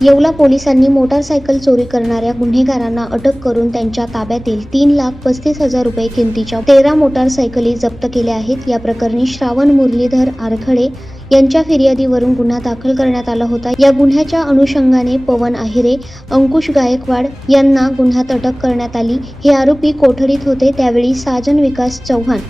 येवला पोलिसांनी मोटारसायकल चोरी करणाऱ्या गुन्हेगारांना अटक करून त्यांच्या ताब्यातील तीन लाख पस्तीस हजार रुपये किमतीच्या तेरा मोटारसायकली जप्त केल्या आहेत. या प्रकरणी श्रावण मुरलीधर आरखडे यांच्या फिर्यादीवरून गुन्हा दाखल करण्यात आला होता. या गुन्ह्याच्या अनुषंगाने पवन आहिरे अंकुश गायकवाड यांना गुन्ह्यात अटक करण्यात आली. हे आरोपी कोठडीत होते त्यावेळी साजन विकास चव्हाण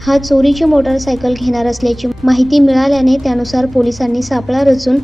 हा चोरीची मोटारसायकल घेणार असल्याची माहिती मिळाल्याने त्यानुसार पोलिसांनी सापळा रचून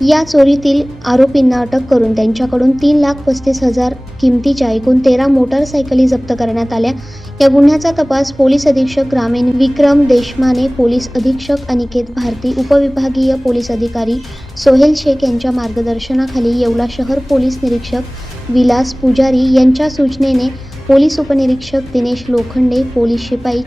या चोरीतील आरोपींना अटक करून त्यांच्याकडून तीन लाख पस्तीस हजार किमतीच्या एकूण तेरा मोटारसायकली जप्त करण्यात आल्या. या गुन्ह्याचा तपास पोलीस अधीक्षक ग्रामीण विक्रम देशमाने पोलीस अधीक्षक अनिकेत भारती उपविभागीय पोलीस अधिकारी सोहेल शेख यांच्या मार्गदर्शनाखाली येवला शहर पोलीस निरीक्षक विलास पुजारी यांच्या सूचनेने पोलीस उपनिरीक्षक दिनेश लोखंडे पोलीस शिपाई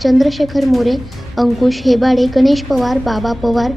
चंद्रशेखर मोरे अंकुश हेबाडे गणेश पवार बाबा पवार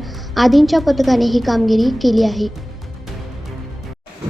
आदींच्या पथकाने ही कामगिरी केली आहे.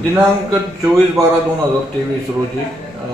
दिनांक चोवीस बारा दोन हजार तेवीस रोजी अ,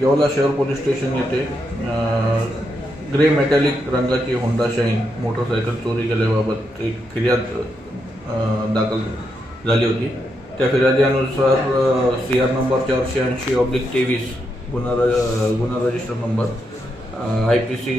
येवला शहर पोलीस स्टेशन येथे ग्रे मेटॅलिक रंगाची होंडा शाईन मोटरसायकल चोरी केल्याबाबत एक फिर्याद दाखल झाली होती. त्या फिर्यादीनुसार सी आर नंबर चारशे ऐंशी ऑब्लिक तेवीस गुन्हा र- गुन्हा register number. I P C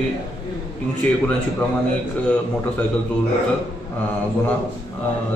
तीनशे एकोणऐंशी प्रमाणे एक मोटरसायकल चोरीचा गुन्हा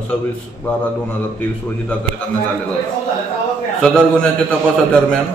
सव्वीस बारा दोन हजार तेवीस रोजी दाखल करण्यात आलेला होता सदर गुन्ह्याच्या तपासादरम्यान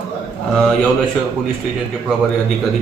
येवला शहर पोलीस स्टेशनचे प्रभारी अधिकारी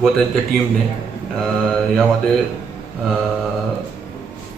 व त्यांच्या टीमने यामध्ये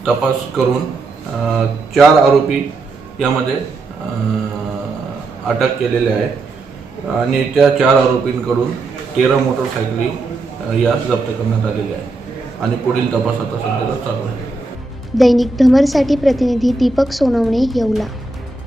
तपास करून चार आरोपी यामध्ये अटक केलेले आहे. आणि त्या चार आरोपींकडून तेरा मोटरसायकली यास या जप्त करण्यात आलेल्या आहे आणि पुढील तपास आता सध्याला चालू आहे. दैनिक धमरसाठी प्रतिनिधी दीपक सोनवणे येवला.